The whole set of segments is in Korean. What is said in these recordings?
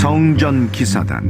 성전 기사단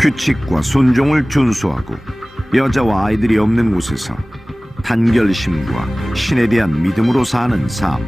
규칙과 순종을 준수하고 여자와 아이들이 없는 곳에서 단결심과 신에 대한 믿음으로 사는 삶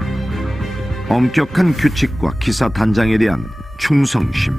엄격한 규칙과 기사 단장에 대한 충성심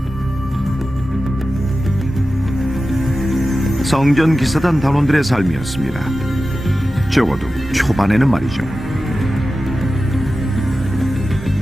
성전 기사단 단원들의 삶이었습니다. 적어도 초반에는 말이죠.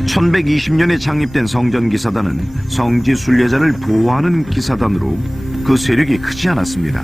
1120년에 창립된 성전 기사단은 성지 순례자를 보호하는 기사단으로 그 세력이 크지 않았습니다.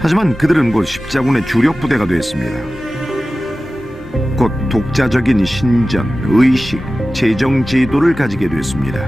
하지만 그들은 곧 십자군의 주력 부대가 됐습니다. 곧 독자적인 신전, 의식, 재정 제도를 가지게 됐습니다.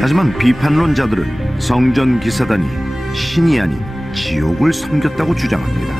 하지만 비판론자들은 성전 기사단이 신이 아닌 지옥을 섬겼다고 주장합니다.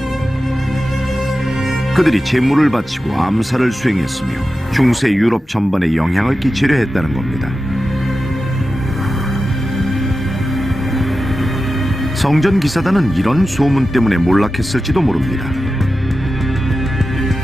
그들이 재물을 바치고 암살을 수행했으며 중세 유럽 전반에 영향을 끼치려 했다는 겁니다. 성전 기사단은 이런 소문 때문에 몰락했을지도 모릅니다.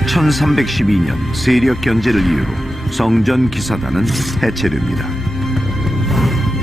1312년 세력 견제를 이유로 성전 기사단은 해체됩니다.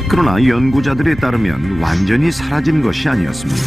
그러나 연구자들에 따르면 완전히 사라진 것이 아니었습니다.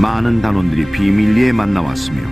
많은 단원들이 비밀리에 만나왔으며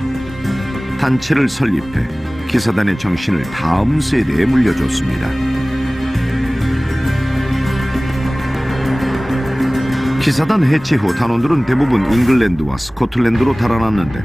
단체를 설립해 기사단의 정신을 다음 세대에 물려줬습니다. 기사단 해체 후 단원들은 대부분 잉글랜드와 스코틀랜드로 달아났는데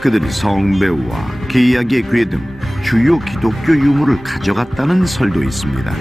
그들이 성배우와 계약의 괴 등 주요 기독교 유물을 가져갔다는 설도 있습니다.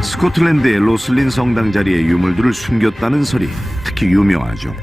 스코틀랜드의 로슬린 성당 자리에 유물들을 숨겼다는 설이 특히 유명하죠.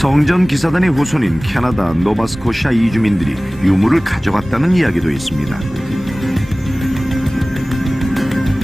성전 기사단의 후손인 캐나다 노바스코샤 이주민들이 유물을 가져갔다는 이야기도 있습니다.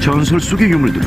전설 속의 유물들은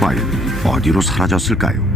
과연 어디로 사라졌을까요?